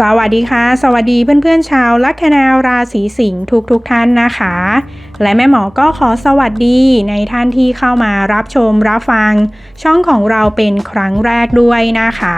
สวัสดีค่ะ สวัสดีเพื่อนๆชาวลัคนาราศีสิงห์ทุกทุกๆท่านนะคะ และแม่หมอก็ขอสวัสดีในท่านที่เข้ามารับชมรับฟัง ช่องของเราเป็นครั้งแรกด้วยนะคะ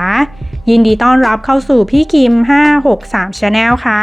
ยินดีต้อนรับเข้าสู่พี่กิม 563 Channel ค่ะ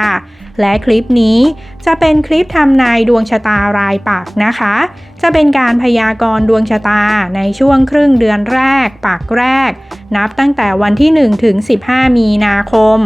และคลิปนี้จะเป็นคลิปทำนายดวงชะตารายปักนะคะ จะเป็นการพยากรณ์ดวงชะตาในช่วงครึ่งเดือนแรกปักแรก นับตั้งแต่วันที่ 1 ถึง 15 มีนาคม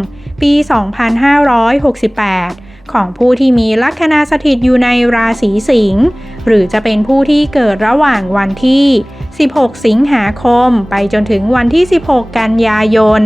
ปี 2568ของผู้ที่มีลัคนาสถิตอยู่ในราศีสิงห์หรือจะเป็นผู้ที่เกิดระหว่างวันที่ 16 สิงหาคม ไปจนถึงวันที่ 16 กันยายน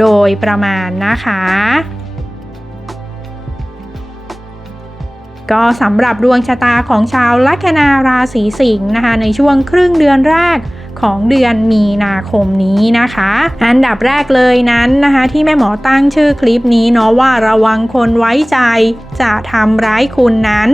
โดยประมาณนะคะ ก็สำหรับดวงชะตาของชาวลัคนาราศีสิงห์นะคะ ในช่วงครึ่งเดือนแรกของเดือนมีนาคมนี้นะคะ อันดับแรกเลยนั้นนะคะ ที่แม่หมอตั้งชื่อคลิปนี้เนาะว่าระวังคนไว้ใจจะทำร้ายคุณนั้น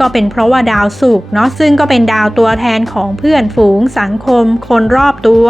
ก็เป็นเพราะว่าดาวศุกร์เนาะซึ่งก็เป็นดาวตัวแทนของเพื่อนฝูงสังคมคนรอบตัว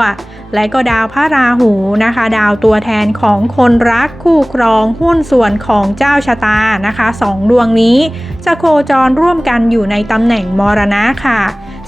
และก็ดาวพระราหูนะคะ ดาวตัวแทนของคนรักคู่ครองหุ้นส่วนของเจ้าชะตานะคะสองดวงนี้ จะโคจรร่วมกันอยู่ในตำแหน่งมรณะค่ะ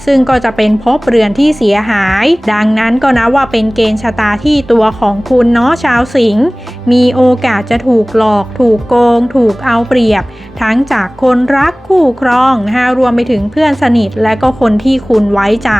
ซึ่งก็จะเป็นพบเรือนที่เสียหาย ดังนั้นก็นะว่าเป็นเกณฑ์ชะตาที่ตัวของคุณเนาะชาวสิงห์มีโอกาสจะถูกหลอก ถูกโกง ถูกเอาเปรียบ ทั้งจากคนรักคู่ครองนะคะรวมไปถึงเพื่อนสนิท และก็คนที่คุณไว้ใจ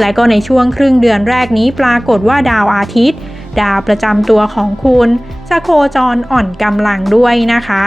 และก็ในช่วงครึ่งเดือนแรกนี้ปรากฏว่าดาวอาทิตย์ ดาวประจำตัวของคุณจะโคจรอ่อนกำลังด้วยนะคะ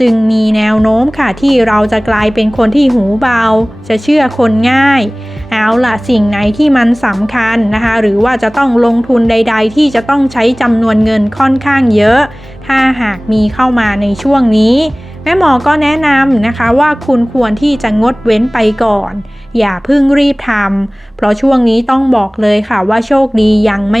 จึงมีแนวโน้มค่ะที่เราจะกลายเป็นคนที่หูเบา จะเชื่อคนง่าย เอาล่ะสิ่งไหนที่มันสำคัญนะคะ หรือว่าจะต้องลงทุนใด ๆ ที่จะต้องใช้จำนวนเงินค่อนข้างเยอะ ถ้าหากมีเข้ามาในช่วงนี้ แม่หมอก็แนะนำนะคะว่าคุณควรที่จะงดเว้นไปก่อน อย่าเพิ่งรีบทำเพราะช่วงนี้ต้องบอกเลยค่ะว่าโชคดียังไม่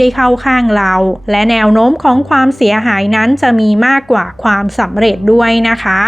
ได้เข้าข้างเรา และแนวโน้มของความเสียหายนั้นจะมีมากกว่าความสำเร็จด้วยนะคะ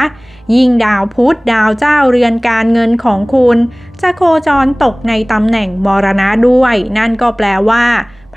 ยิ่งดาวพุธดาวเจ้าเรือนการเงินของคุณ จะโคจรตกในตำแหน่งมรณะด้วย นั่นก็แปลว่า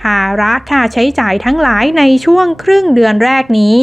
ภาระค่าใช้จ่ายทั้งหลายในช่วงครึ่งเดือนแรกนี้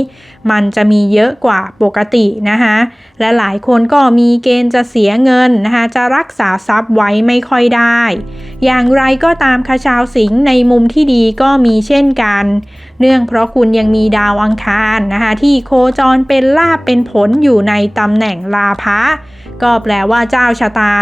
มันจะมีเยอะกว่าปกตินะคะและหลายคนก็มีเกณฑ์จะเสียเงินนะคะจะรักษาทรัพย์ไว้ไม่ค่อยได้ อย่างไรก็ตามค่ะชาวสิงในมุมที่ดีก็มีเช่นกัน เนื่องเพราะคุณยังมีดาวอังคารนะคะที่โคจรเป็นลาบเป็นผลอยู่ในตำแหน่งลาภะก็แปลว่าเจ้าชะตา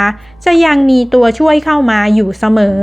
จะยังมีตัวช่วยเข้ามาอยู่เสมอ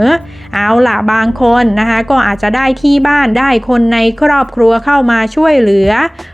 เอาล่ะบางคนนะคะก็อาจจะได้ที่บ้านได้คนในครอบครัวเข้ามาช่วยเหลือ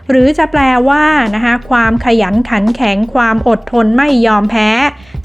หรือจะแปลว่านะคะความขยันขันแข็งความอดทนไม่ยอมแพ้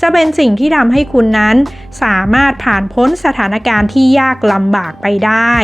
จะเป็นสิ่งที่ทำให้คุณนั้น สามารถผ่านพ้นสถานการณ์ที่ยากลำบากไปได้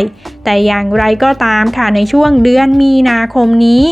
แต่อย่างไรก็ตามค่ะในช่วงเดือนมีนาคมนี้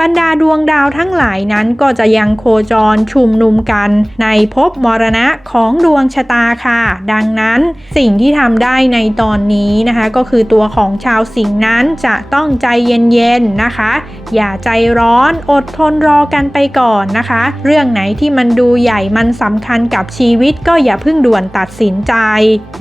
บรรดาดวงดาวทั้งหลายนั้นก็จะยังโคจรชุมนุมกัน ในภพมรณะของดวงชะตาค่ะ ดังนั้นสิ่งที่ทำได้ในตอนนี้นะคะ ก็คือตัวของชาวสิงห์นั้นจะต้องใจเย็นๆนะคะ อย่าใจร้อนอดทนรอกันไปก่อนนะคะ เรื่องไหนที่มันดูใหญ่มันสำคัญกับชีวิตก็อย่าเพิ่งด่วนตัดสินใจ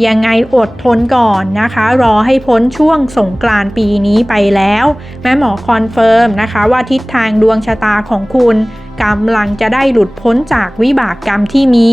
ยังไงอดทนก่อนนะคะ รอให้พ้นช่วงสงกรานต์ปีนี้ไปแล้ว แม่หมอคอนเฟิร์มนะคะว่าทิศทางดวงชะตาของคุณกำลังจะได้หลุดพ้นจากวิบากกรรมที่มี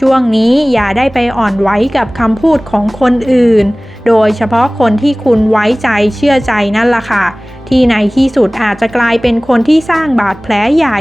ช่วงนี้อย่าได้ไปอ่อนไหวกับคำพูดของคนอื่น โดยเฉพาะคนที่คุณไว้ใจเชื่อใจนั่นล่ะค่ะ ที่ในที่สุดอาจจะกลายเป็นคนที่สร้างบาดแผลใหญ่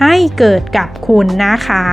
ให้เกิดกับคุณนะคะ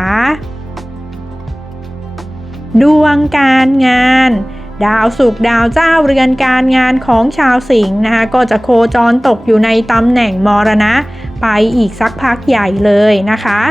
ดวงการงาน ดาวสุกดาวเจ้าเรือนการงานของชาวสิงห์นะคะก็จะโคจรตกอยู่ในตำแหน่งมรณะ ไปอีกสักพักใหญ่เลยนะคะ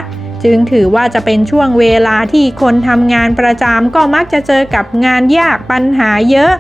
จึงถือว่าจะเป็นช่วงเวลาที่คนทำงานประจำก็มักจะเจอกับงานยากปัญหาเยอะ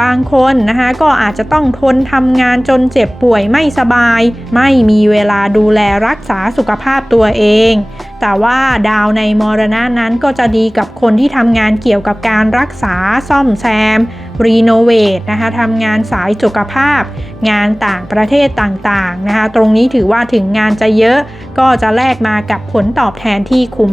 บางคนนะคะก็อาจจะต้องทนทำงานจนเจ็บป่วยไม่สบาย ไม่มีเวลาดูแลรักษาสุขภาพตัวเอง แต่ว่าดาวในมรณะนั้นก็จะดีกับคนที่ทำงานเกี่ยวกับการรักษาซ่อมแซมรีโนเวทนะคะทำงานสายสุขภาพ งานต่างประเทศต่างๆนะคะตรงนี้ถือว่าถึงงานจะเยอะ ก็จะแลกมากับผลตอบแทนที่คุ้ม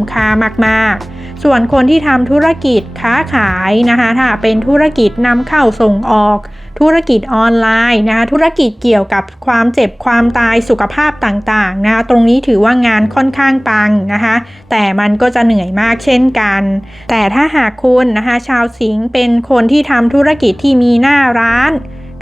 ค่ามากๆ ส่วนคนที่ทำธุรกิจค้าขายนะคะถ้าเป็นธุรกิจนำเข้าส่งออก ธุรกิจออนไลน์นะคะธุรกิจเกี่ยวกับความเจ็บความตายสุขภาพต่างๆนะคะตรงนี้ถือว่างานค่อนข้างปังนะคะแต่มันก็จะเหนื่อยมากเช่นกัน แต่ถ้าหากคุณนะคะชาวสิงห์เป็นคนที่ทำธุรกิจที่มีหน้าร้าน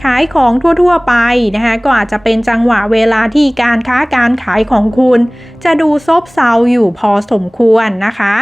ขายของทั่วๆไปนะคะก็อาจจะเป็นจังหวะเวลาที่การค้าการขายของคุณ จะดูซบเซาอยู่พอสมควรนะคะ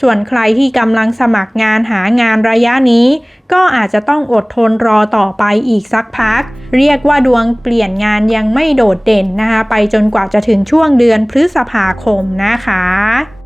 ส่วนใครที่กำลังสมัครงานหางานระยะนี้ ก็อาจจะต้องอดทนรอต่อไปอีกสักพัก เรียกว่าดวงเปลี่ยนงานยังไม่โดดเด่นนะคะไปจนกว่าจะถึงช่วงเดือนพฤษภาคมนะคะ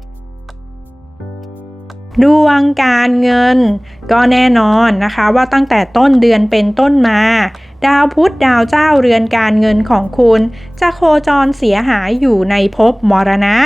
ดวงการเงินก็แน่นอนนะคะว่าตั้งแต่ต้นเดือนเป็นต้นมา ดาวพุธดาวเจ้าเรือนการเงินของคุณ จะโคจรเสียหายอยู่ในภพมรณะ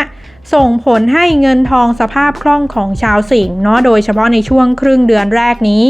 ส่งผลให้เงินทองสภาพคล่องของชาวสิงห์เนาะโดยเฉพาะในช่วงครึ่งเดือนแรกนี้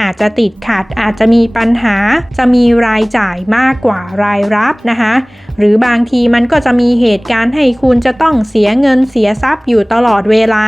อาจจะติดขัดอาจจะมีปัญหา จะมีรายจ่ายมากกว่ารายรับนะคะ หรือบางทีมันก็จะมีเหตุการณ์ให้คุณจะต้องเสียเงินเสียทรัพย์อยู่ตลอดเวลา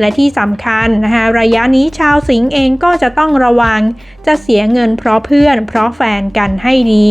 และที่สำคัญนะคะระยะนี้ชาวสิงห์เองก็จะต้องระวัง จะเสียเงินเพราะเพื่อน เพราะแฟนกันให้ดี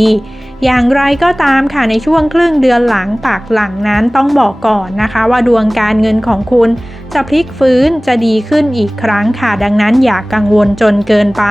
อย่างไรก็ตามค่ะในช่วงครึ่งเดือนหลังปากหลังนั้นต้องบอกก่อนนะคะ ว่าดวงการเงินของคุณจะพลิกฟื้นจะดีขึ้นอีกครั้งค่ะดังนั้นอย่ากกังวลจนเกินไป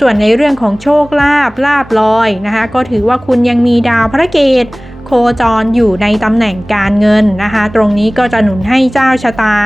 ส่วนในเรื่องของโชคลาภลาบลอยนะคะ ก็ถือว่าคุณยังมีดาวพระเกตโคจรอยู่ในตำแหน่งการเงินนะคะ ตรงนี้ก็จะหนุนให้เจ้าชะตา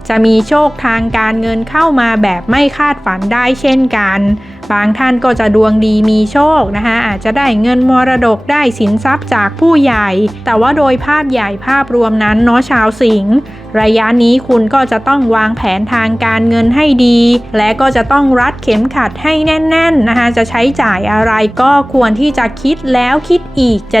จะมีโชคทางการเงินเข้ามาแบบไม่คาดฝันได้เช่นกันบางท่านก็จะดวงดีมีโชคนะคะอาจจะได้เงินมรดกได้สินทรัพย์จากผู้ใหญ่ แต่ว่าโดยภาพใหญ่ภาพรวมนั้นเนาะชาวสิงห์ระยะนี้คุณก็จะต้องวางแผนทางการเงินให้ดี และก็จะต้องรัดเข็มขัดให้แน่น ๆนะคะจะใช้จ่ายอะไรก็ควรที่จะคิดแล้วคิดอีกจะ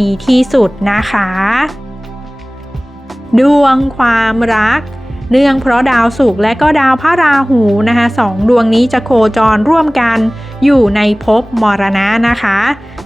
ดีที่สุดนะคะ ดวงความรัก เนื่องเพราะดาวศุกร์และก็ดาวพระราหูนะคะสองดวงนี้จะโคจรร่วมกัน อยู่ในภพมรณะนะคะ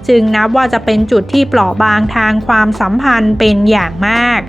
จึงนับว่าจะเป็นจุดที่เปราะบางทางความสัมพันธ์เป็นอย่างมาก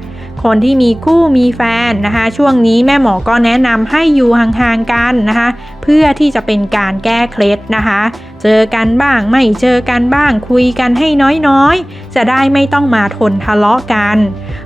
คนที่มีคู่มีแฟนนะคะ ช่วงนี้แม่หมอก็แนะนำให้อยู่ห่างๆกันนะคะ เพื่อที่จะเป็นการแก้เคล็ดนะคะ เจอกันบ้าง ไม่เจอกันบ้าง คุยกันให้น้อยๆ จะได้ไม่ต้องมาทนทะเลาะกัน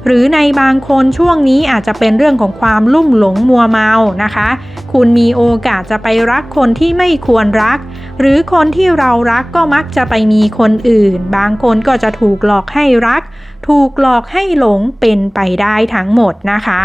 หรือในบางคนช่วงนี้อาจจะเป็นเรื่องของความลุ่มหลงมัวเมานะคะ คุณมีโอกาสจะไปรักคนที่ไม่ควรรัก หรือคนที่เรารักก็มักจะไปมีคนอื่น บางคนก็จะถูกหลอกให้รัก ถูกหลอกให้หลงเป็นไปได้ทั้งหมดนะคะ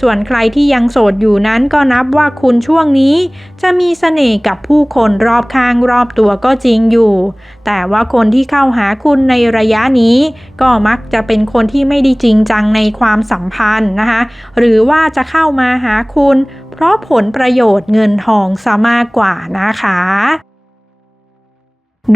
ส่วนใครที่ยังโสดอยู่นั้นก็นับว่าคุณช่วงนี้ จะมีเสน่ห์กับผู้คนรอบข้างรอบตัวัวก็จริงอยู่ แต่ว่าคนที่เข้าหาคุณในระยะนี้ ก็มักจะเป็นคนที่ไม่ได้จริงจังในความสัมพันธ์นะคะ หรือว่าจะเข้ามาหาคุณ เพราะผลประโยชน์เงินทองซะมากกว่านะคะ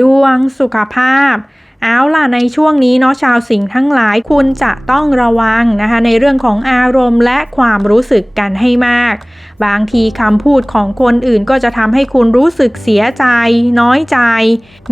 ดวงสุขภาพ เอาล่ะในช่วงนี้เนาะชาวสิงห์ทั้งหลายคุณจะต้องระวังนะคะในเรื่องของอารมณ์และความรู้สึกกันให้มาก บางทีคำพูดของคนอื่นก็จะทำให้คุณรู้สึกเสียใจ น้อยใจ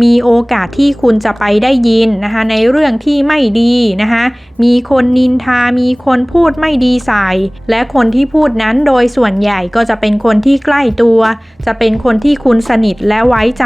มีโอกาสที่คุณจะไปได้ยินนะคะในเรื่องที่ไม่ดีนะคะมีคนนินทา มีคนพูดไม่ดีใส่ และคนที่พูดนั้นโดยส่วนใหญ่ก็จะเป็นคนที่ใกล้ตัว จะเป็นคนที่คุณสนิทและไว้ใจ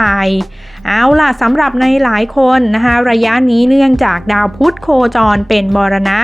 เอาล่ะสำหรับในหลายคนนะคะระยะนี้เนื่องจากดาวพุธโคจรเป็นมรณะ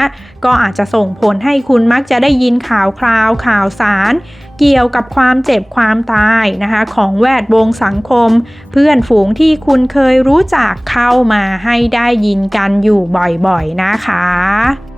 ก็อาจจะส่งผลให้คุณมักจะได้ยินข่าวคราวข่าวสาร เกี่ยวกับความเจ็บความตายนะคะของแวดวงสังคม เพื่อนฝูงที่คุณเคยรู้จักเข้ามาให้ได้ยินกันอยู่บ่อยๆนะคะ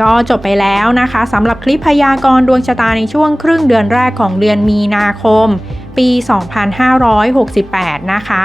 ก็จบไปแล้วนะคะสำหรับคลิปพยากรณ์ดวงชะตาในช่วงครึ่งเดือนแรกของเดือนมีนาคม ปี 2568 นะคะ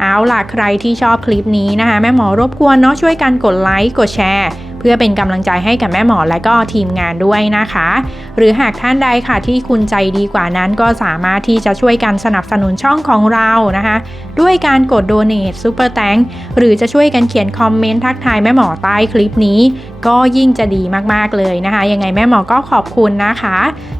เอาล่ะใครที่ชอบคลิปนี้นะคะ แม่หมอรบกวนเนาะช่วยกันกดไลค์กดแชร์ เพื่อเป็นกำลังใจให้กับแม่หมอและก็ทีมงานด้วยนะคะ หรือหากท่านใดค่ะที่คุณใจดีกว่านั้นก็สามารถที่จะช่วยกันสนับสนุนช่องของเรานะคะ ด้วยการกดโดเน a ซูเปอร์แตงหรือจะช่วยกันเขียนคอมเมนต์ทักทายแม่หมอใต้คลิปนี้ ก็ยิ่งจะดีมากๆเลยนะคะ ยังไงแม่หมอก็ขอบคุณนะคะ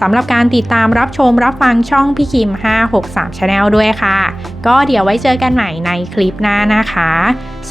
สำหรับการติดตามรับชมรับฟังช่องพี่คิม 563 Channel ด้วยค่ะ ก็เดี๋ยวไว้เจอกันใหม่ในคลิปหน้านะคะ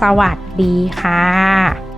สวัสดีค่ะ